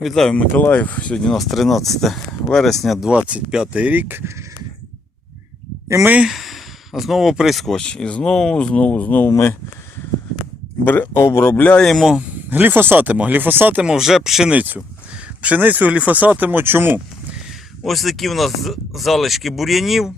Вітаю Миколаїв. Сьогодні у нас 13 вересня, 25 рік. І ми знову прискоч. І знову, знову, знову ми обробляємо. Гліфосатимо. Гліфосатимо вже пшеницю. Пшеницю гліфосатимо чому? Ось такі у нас залишки бур'янів.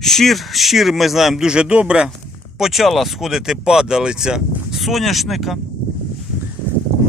Щір, щір ми знаємо дуже добре. Почала сходити падалиця соняшника.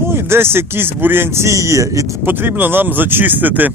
Ну і десь якісь бур'янці є. І потрібно нам зачистити.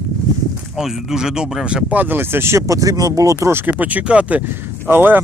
Ось дуже добре вже падалися. Ще потрібно було трошки почекати, але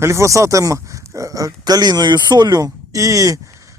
гліфосатом е, каліною солю і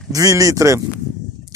2 літри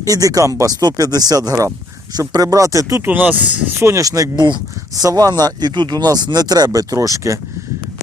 і дикамба 150 грам. Щоб прибрати, тут у нас соняшник був савана, і тут у нас не треба трошки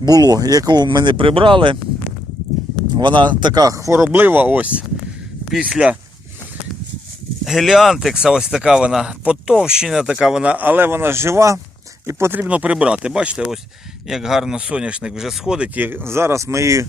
було, яку ми не прибрали. Вона така хвороблива ось після геліантекса, ось така вона потовщена, така вона, але вона жива і потрібно прибрати. Бачите, ось як гарно соняшник вже сходить, і зараз ми її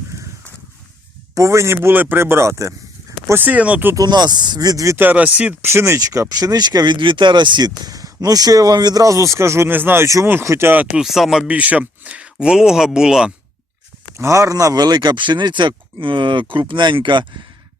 повинні були прибрати. Посіяно тут у нас від Вітера Сід пшеничка. Пшеничка від Вітера Сід. Ну, що я вам відразу скажу, не знаю чому, хоча тут сама більша волога була. Гарна, велика пшениця, е, крупненька.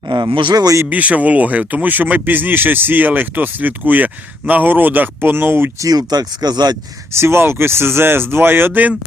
Е, Можливо, і більше вологи, тому що ми пізніше сіяли, хто слідкує на городах по ноутіл, так сказати, сівалкою СЗС 2.1,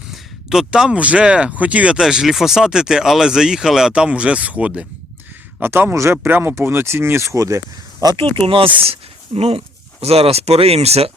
то там вже хотів я теж гліфосатити, але заїхали, а там вже сходи. А там вже прямо повноцінні сходи. А тут у нас, ну, зараз пориємося,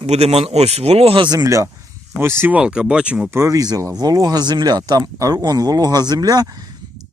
будемо ось волога земля. Ось сівалка, бачимо, прорізала. Волога земля. Там он волога земля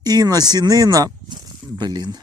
і насінина. Блін.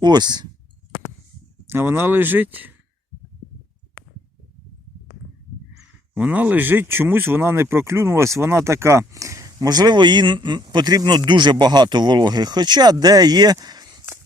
Ось. А вона лежить. Вона лежить, чомусь вона не проклюнулась, вона така. Можливо, їй потрібно дуже багато вологи. Хоча де є,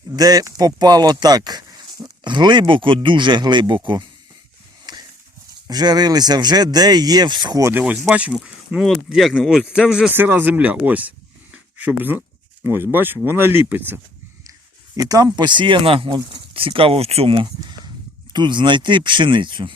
де попало так глибоко, дуже глибоко. Вже рилися, вже де є всходи. Ось бачимо. Ну от як не, ось це вже сира земля. Ось. Щоб ось, бачимо, вона ліпиться. І там посіяна, от цікаво в цьому, тут знайти пшеницю.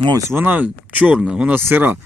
Ось вона чорна, вона сира.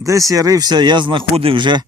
Десь я рився, я знаходив вже.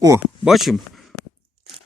О, бачимо?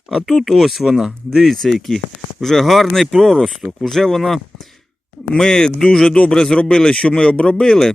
А тут ось вона. Дивіться, який. Вже гарний проросток. Уже вона. Ми дуже добре зробили, що ми обробили.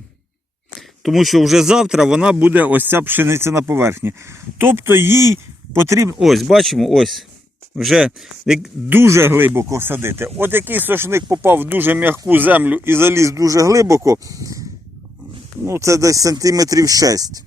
Тому що вже завтра вона буде ось ця пшениця на поверхні. Тобто їй потрібно. Ось, бачимо, ось. Вже дуже глибоко садити. От який сошник попав в дуже м'яку землю і заліз дуже глибоко, ну це десь сантиметрів 6,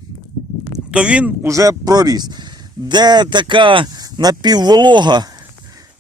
то він вже проріс. Де така напівволога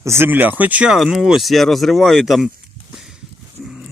земля, хоча, ну ось я розриваю там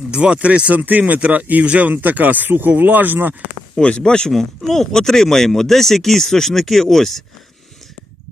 2-3 см і вже така суховлажна. Ось, бачимо? Ну, отримаємо. Десь якісь сошники, ось.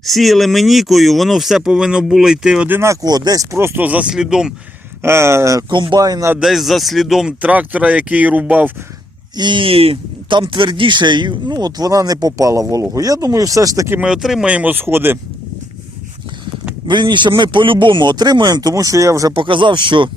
Сіяли менікою, воно все повинно було йти одинаково, десь просто за слідом е, комбайна, десь за слідом трактора, який рубав. І там твердіше, і, ну, от вона не попала в вологу. Я думаю, все ж таки ми отримаємо сходи. Вірніше, ми по-любому отримаємо, тому що я вже показав, що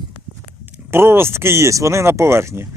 проростки є, вони на поверхні.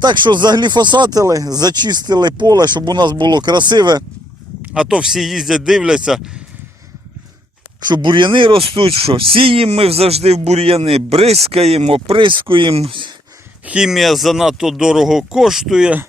Так що загліфосатили, зачистили поле, щоб у нас було красиве. А то всі їздять, дивляться, що бур'яни ростуть, що сіємо ми завжди в бур'яни, бризкаємо, оприскуємо. Хімія занадто дорого коштує.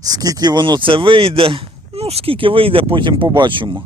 Скільки воно це вийде. Ну, скільки вийде, потім побачимо.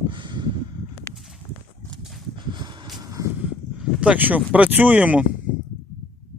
Так що працюємо.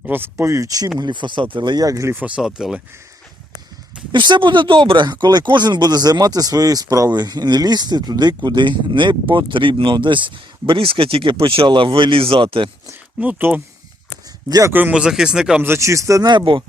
Розповів, чим гліфосатили, як гліфосатили. І все буде добре, коли кожен буде займати своєю справою і не лізти туди, куди не потрібно. Десь брізка тільки почала вилізати. Ну то дякуємо захисникам за чисте небо.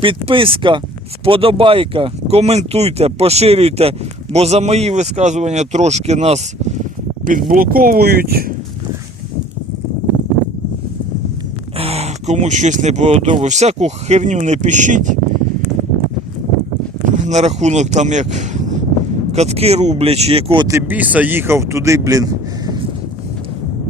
Підписка, вподобайка, коментуйте, поширюйте, бо за мої висказування трошки нас підблоковують. Кому щось не подобається, всяку херню не пишіть на рахунок там як катки рублять, чи якого ти біса їхав туди, блін.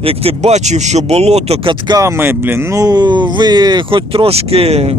як ти бачив, що болото катками, блін. Ну, ви хоч трошки.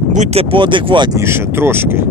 Будьте поадекватніше трошки.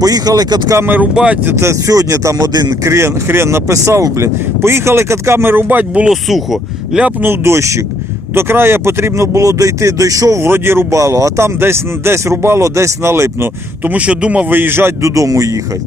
Поїхали катками рубати, це сьогодні там один хрен, хрен написав, блін. Поїхали катками рубати, було сухо. Ляпнув дощик. До краю потрібно було дойти, дійшов, вроді рубало, а там десь, десь рубало, десь налипно, тому що думав виїжджати додому їхати.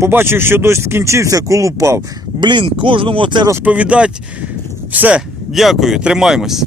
Побачив, що дощ скінчився, колупав. Блін, кожному це розповідати. Все, дякую, тримаємось.